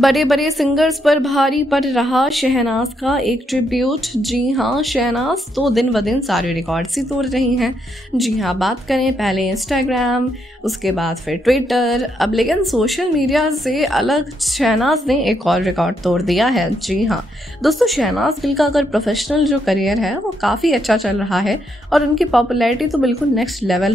बड़े बड़े सिंगर्स पर भारी पड़ रहा शहनाज का एक ट्रिब्यूट। जी हाँ शहनाज तो दिन ब दिन सारे रिकॉर्ड्स ही तोड़ रही हैं। जी हाँ बात करें पहले इंस्टाग्राम उसके बाद फिर ट्विटर अब लेकिन सोशल मीडिया से अलग शहनाज ने एक और रिकॉर्ड तोड़ दिया है। जी हाँ दोस्तों शहनाज गिल का अगर प्रोफेशनल जो करियर है, वो काफ़ी अच्छा चल रहा है और उनकी पॉपुलैरिटी तो बिल्कुल नेक्स्ट लेवल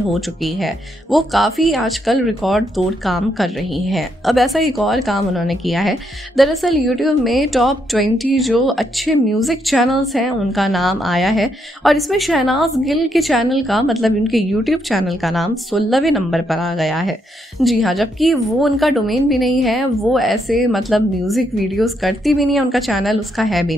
हो चुकी है। वो काफ़ी आजकल रिकॉर्ड तोड़ काम कर रही हैं। अब ऐसा एक और काम उन्होंने किया है दरअसल यूट्यूब में टॉप ट्वेंटी जो अच्छे म्यूज़िक चैनल्स हैं, उनका नाम आया है। और इसमें शहनाज गिल के चैनल का मतलब उनके यूट्यूब चैनल का नाम सोलहवें नंबर पर आ गया है। जी हाँ जबकि वो उनका डोमेन भी नहीं है, वो ऐसे मतलब म्यूज़िक वीडियोस करती भी नहीं है, उनका चैनल उसका है भी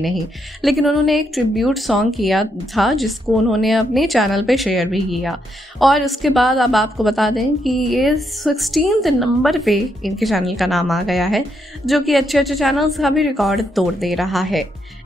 नहीं। लेकिन उन्होंने एक ट्रिब्यूट सॉन्ग किया था, जिसको उन्होंने अपने चैनल पे शेयर भी किया। और उसके बाद अब आपको बता दें कि ये सिक्सटीन नंबर पे इनके चैनल का नाम आ गया है, जो कि अच्छे अच्छे चैनल्स का भी रिकॉर्ड तोड़ दे रहा है।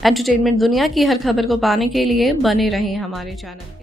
एंटरटेनमेंट दुनिया की हर खबर को पाने के लिए बने रहे हमारे चैनल